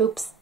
Oops.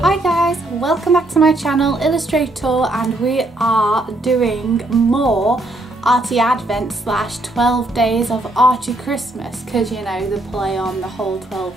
Hi guys, welcome back to my channel Illustrate Tor and we are doing more Arty Advent slash 12 days of Archie Christmas because you know the play on the whole 12,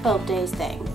12 days thing.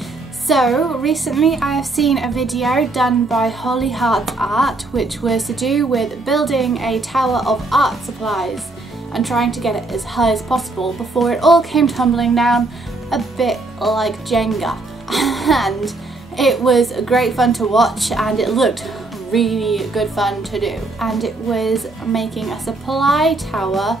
So recently I have seen a video done by Holly Hearts Art which was to do with building a tower of art supplies and trying to get it as high as possible before it all came tumbling down a bit like Jenga and it was great fun to watch and it looked really good fun to do and it was making a supply tower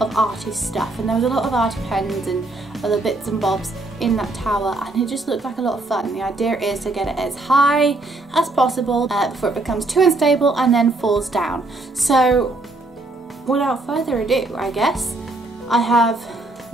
of artist stuff and there was a lot of arty pens and other bits and bobs in that tower and it just looked like a lot of fun. The idea is to get it as high as possible uh, before it becomes too unstable and then falls down. So without further ado I guess I have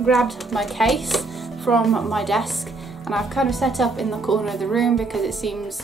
grabbed my case from my desk and I've kind of set up in the corner of the room because it seems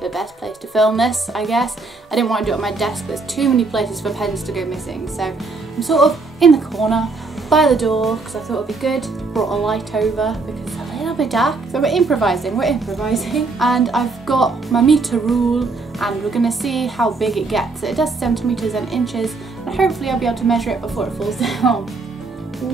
the best place to film this, I guess. I didn't want to do it on my desk, there's too many places for pens to go missing, so I'm sort of in the corner by the door because I thought it would be good. Brought a light over because it's a little bit dark. So we're improvising, we're improvising. And I've got my meter rule and we're to see how big it gets. It does centimetres and inches and hopefully I'll be able to measure it before it falls down.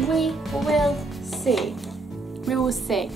We will see. We will see.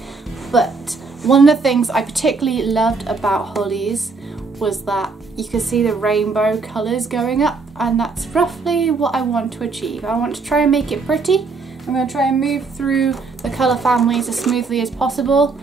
But one of the things I particularly loved about Holly's was that you could see the rainbow colours going up and that's roughly what I want to achieve. I want to try and make it pretty. I'm going to try and move through the colour families as smoothly as possible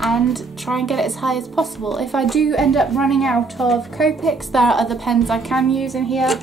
and try and get it as high as possible. If I do end up running out of Copics, there are other pens I can use in here,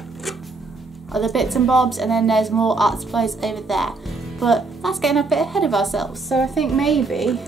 other bits and bobs, and then there's more art supplies over there. But that's getting a bit ahead of ourselves, so I think maybe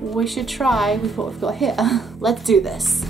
we should try with what we've got here. Let's do this.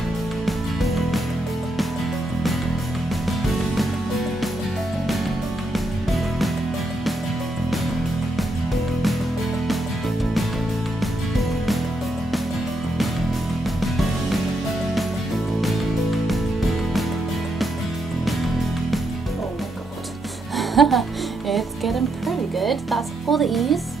it's getting pretty good. That's all the E's.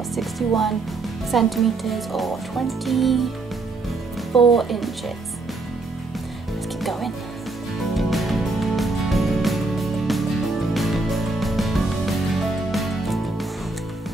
About 61 centimeters or 24 inches. Let's keep going.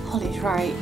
Holly's right.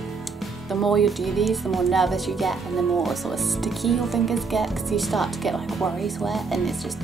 The more you do these, the more nervous you get and the more sort of sticky your fingers get because you start to get like worry sweat and it's just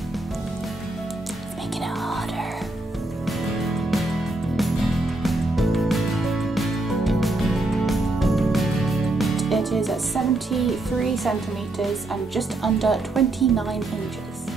is at 73 centimetres and just under 29 inches.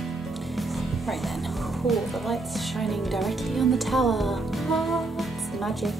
Right then, oh, the light's shining directly on the tower. Ah, it's magic.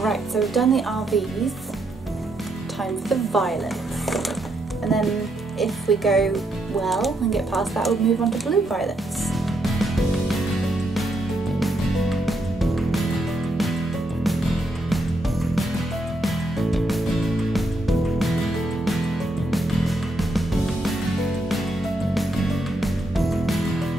Right, so we've done the RVs, time for the violets. And then if we go well and get past that, we'll move on to blue violets.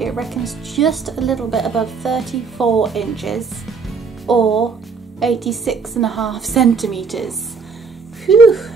It reckons just a little bit above 34 inches or 86 and a half centimetres. Whew.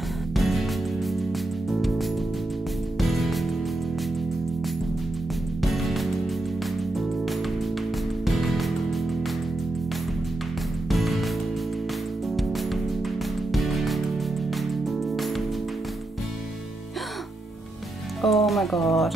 Oh my god.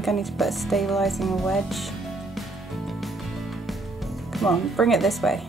Think I need to put a stabilising wedge. Come on, bring it this way.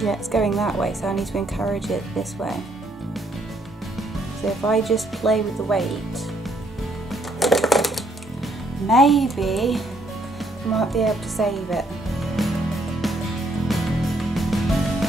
Yeah, it's going that way, so I need to encourage it this way. So if I just play with the weight, maybe I might be able to save it.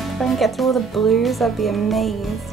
If I can get through all the blues, I'd be amazed.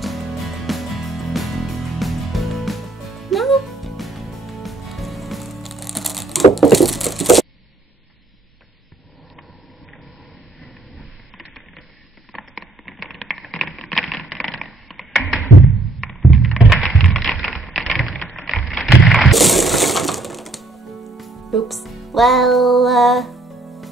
Well, uh,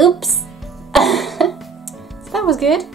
oops. so that was good.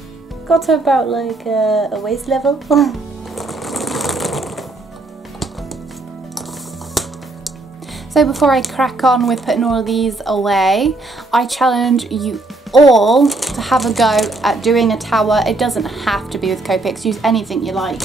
Got to about like uh, a waist level. so before I crack on with putting all of these away, I challenge you all to have a go at doing a tower. It doesn't have to be with Copics, use anything you like.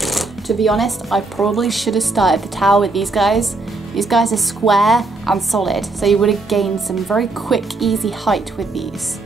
To be honest, I probably should have started the tower with these guys these guys are square and solid, so you would have gained some very quick, easy height with these.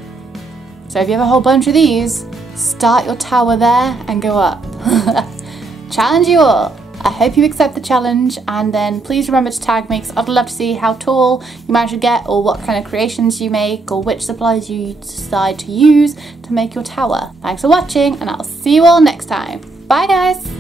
So if you have a whole bunch of these, start your tower there and go up. challenge you all! I hope you accept the challenge and then please remember to tag me because I'd love to see how tall you manage to get or what kind of creations you make or which supplies you decide to use to make your tower. Thanks for watching and I'll see you all next time. Bye guys!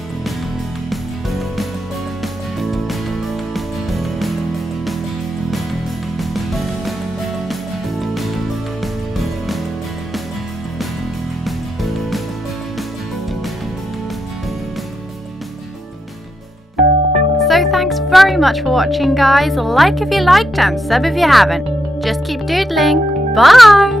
Very much for watching guys. Like if you liked and sub if you haven't. Just keep doodling. Bye!